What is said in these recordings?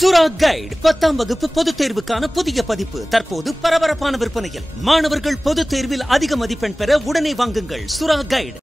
சுரா கைடு பத்தாம் வகுப்பு பொதுத் தேர்வுக்கான புதிய பதிப்பு. தற்போது பரபரப்பான விற்பனையில். மாணவர்கள் பொதுத் தேர்வில் அதிக மதிப்பெண் பெற உடனே வாங்குங்கள். சுரா கைடு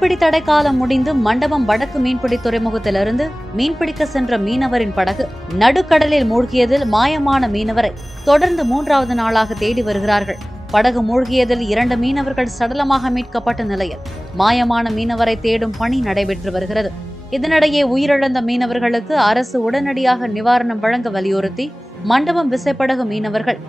மீன்பிடி தடை காலம் முடிந்து மண்டபம் வடக்கு மீன்பிடி துறைமுகத்திலிருந்து மீன்பிடிக்க சென்ற மீனவரின் படகு நடுக்கடலில் மூழ்கியதில் மாயமான மீனவரை தொடர்ந்து மூன்றாவது நாளாக தேடி வருகிறார்கள். படகு மூழ்கியதில் இரண்டு மீனவர்கள் சடலமாக மீட்கப்பட்ட நிலையில் மாயமான மீனவரை தேடும் பணி நடைபெற்று வருகிறது. இதனிடையே உயிரிழந்த மீனவர்களுக்கு அரசு உடனடியாக நிவாரணம் வழங்க வலியுறுத்தி மண்டபம் விசைப்படகு மீனவர்கள்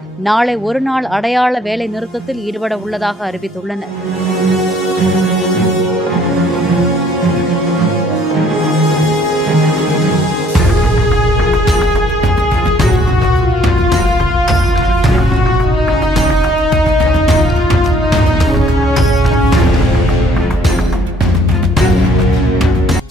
நாளை ஒரு நாள் அடையாள வேலை நிறுத்தத்தில் ஈடுபட உள்ளதாக அறிவித்துள்ளனர்.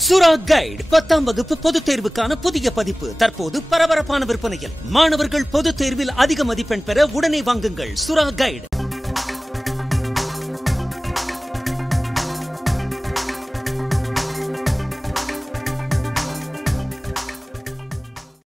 சுரா கைடு பத்தாம் வகுப்பு பொதுத் தேர்வுக்கான புதிய பதிப்பு. தற்போது பரபரப்பான விற்பனையில். மாணவர்கள் பொதுத் தேர்வில் அதிக மதிப்பெண் பெற உடனே வாங்குங்கள். சுரா கைடு